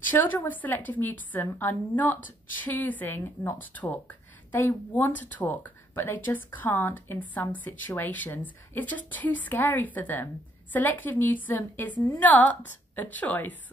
Children with selective mutism are not choosing not to talk. They want to talk, but they just can't in some situations. It's just too scary for them. Selective mutism is not a choice.